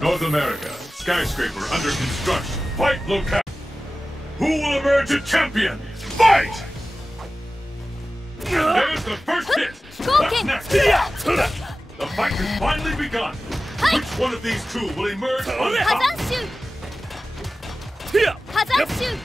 North America, skyscraper under construction. Fight locale. Who will emerge a champion? Fight! There's the first hit. What's next? The fight has finally begun. Which one of these two will emerge on top? Hazanshu. Hazanshu.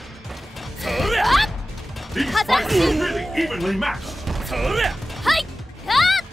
These fights are really evenly matched. Hi. Hi.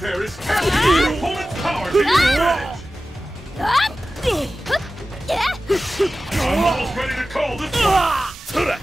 There is power to ready to call this! Hi!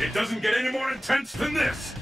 It doesn't get any more intense than this!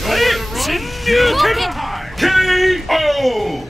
Nowhere to run, nowhere to hide! K.O.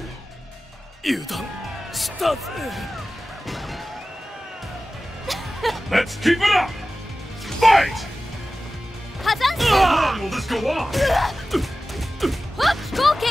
Stuff! Let's keep it up! Fight! How long will this go on?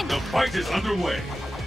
the fight is underway.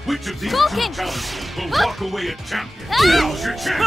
Which of these two challenges will walk away a champion? Now's your chance!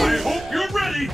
I hope you're ready!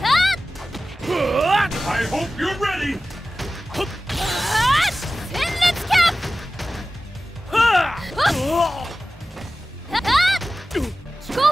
I hope you're ready!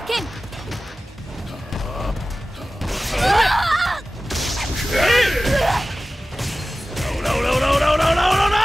Ken! No, no, no, no, no, no, no, no!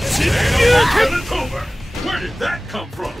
It's over! Where did that come from?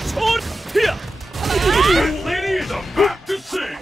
Sword here! That lady is about to sing!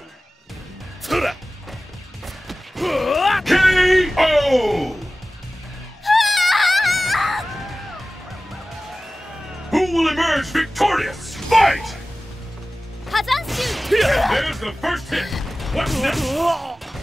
K.O. Who will emerge victorious? Fight! There's the first hit! What's next?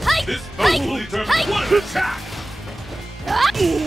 Hi. This boat will determine what the attack!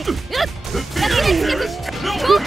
the is no one!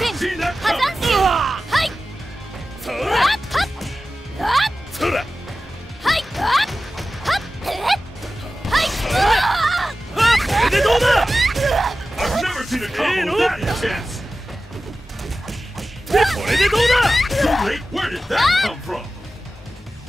Too late! Where did that come from?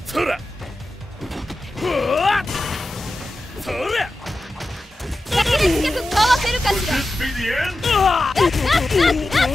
そらうわそらだけでかわせるかしら。な、な、な、か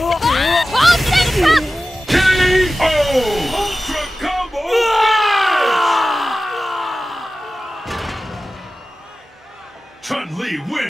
KO! うわ